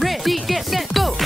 Ready, get set, go.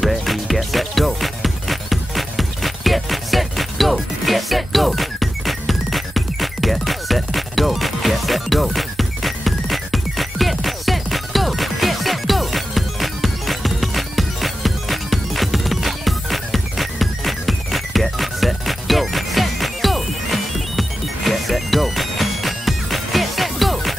Ready, get set, go. Get set, go. Get set, go. Get set, go. Get set, go. Get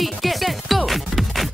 Ready, get set, go.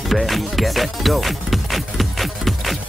Ready, get set, go.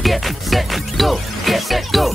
Get set, go. Get set, go.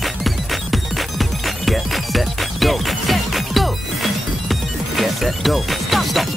Get set, go. Set, go. Get set, go. Stop. Stop.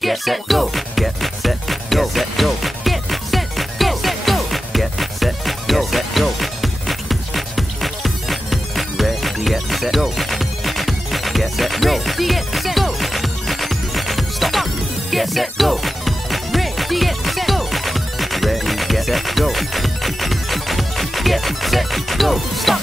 Get set, go. Get set, get set, go. Get set, get set, go. Get set, get set, go. Ready, get set, go. Get set, go. Ready, get set, go get set go. Ready get set go. Ready get set go. Get set go. Stop.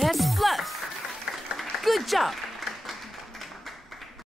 S plus. Good job.